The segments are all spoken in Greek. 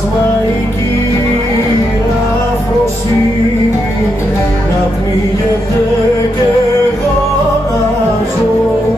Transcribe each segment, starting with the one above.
πλασμαϊκή αφροσύνη να πνίγεται και εγώ να ζω.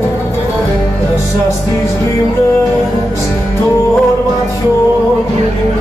Μέσα στις λίμνες των ματιών μου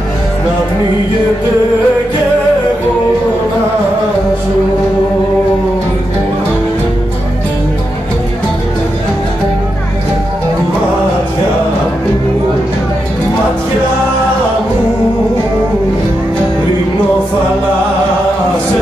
να πνίγεται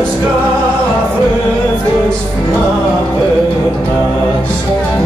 θάλασσες καθρέφτες να περνάς,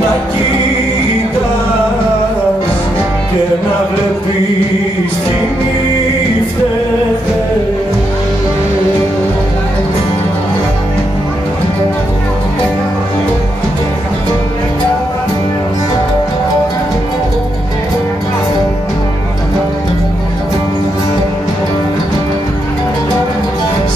να κοίτας και να βλέπεις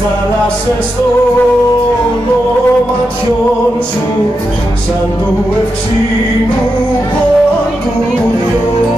θάλασσες των ματιών σου σαν του ευξήνου πόντου δυο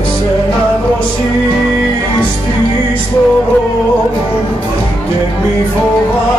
εσένα δροσείς πεις μωρό μου και μη φοβάσαι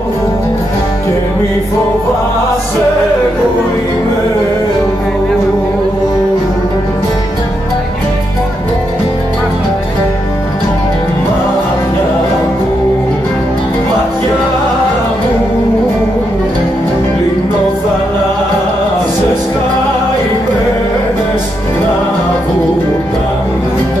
θάλασσες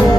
μου.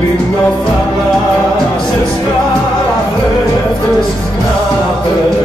Λιμνοθάλασσες καθρέφτες να περνάς